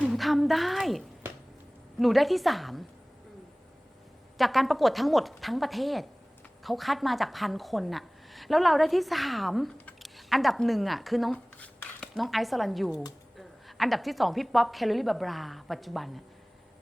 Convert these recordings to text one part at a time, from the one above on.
หนูทำได้ หนูได้ที่สามจากการประกวดทั้งหมดทั้งประเทศ เขาคัดมาจากพันคนน่ะ แล้วเราได้ที่สามอันดับหนึ่งอะคือน้องน้องไอซ์สลันยู อันดับที่สองพี่ป๊อปแคลรี่บาบรา ปัจจุบันน่ะ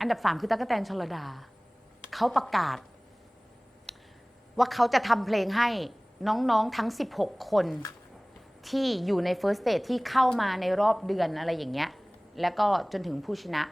อันดับสามคือตั๊กแตนชลดา เขาประกาศ ว่าเขาจะทำเพลงให้น้องๆทั้ง 16 คนที่อยู่ใน First Stage ที่เข้ามาในรอบเดือนอะไรอย่างเงี้ย แล้วก็จนถึงผู้ชนะ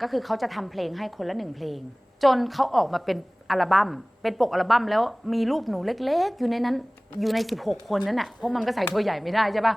ก็คือเขาจะทำเพลงให้คนละหนึ่งเพลง จนเขาออกมาเป็นอัลบัม้มเป็นปกอัลบั้มแล้วมีรูปหนูเล็กๆ อยู่ในนั้นอยู่ใน 16 คนนั้นน่ะเพราะมันก็ใส่ตัวใหญ่ไม่ได้ใช่ปะ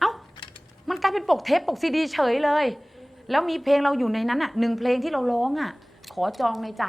เอ้ามันกลายเป็นปกเทปปกซีดีเฉยเลย แล้วมีเพลงเราอยู่ในนั้นอะหนึ่งเพลงที่เราร้องอะ ขอจองในใจ